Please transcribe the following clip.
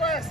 Yes.